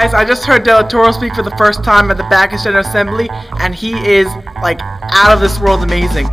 Guys, I just heard Delatorro speak for the first time at the Bacchus General Assembly, and he is, like, out of this world amazing.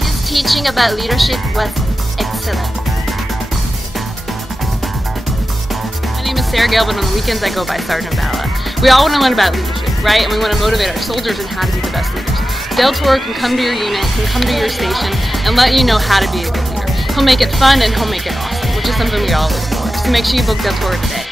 His teaching about leadership was excellent. My name is Sarah Gale, but on the weekends I go by Sergeant Bala. We all want to learn about leadership, right? And we want to motivate our soldiers in how to be the best leaders. Delatorro can come to your unit, can come to your station, and let you know how to be a good leader. He'll make it fun and he'll make it awesome, which is something we all look for. So make sure you book Delatorro today.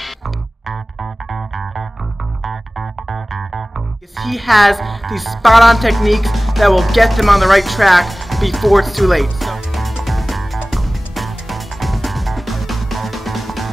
He has these spot on techniques that will get them on the right track before it's too late.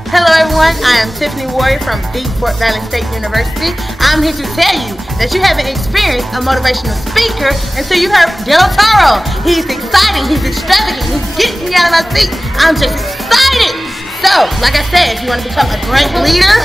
Hello everyone, I am Tiffany Warrior from Deep Fort Valley State University. I'm here to tell you that you haven't experienced a motivational speaker until you heard Del Toro. He's exciting, he's extravagant, he's getting me out of my seat. I'm just excited. So, like I said, if you want to become a great leader,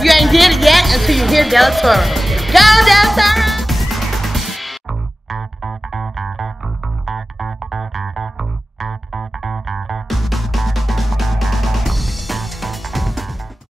you ain't did it yet until you hear Delatorro. Go Delatorro!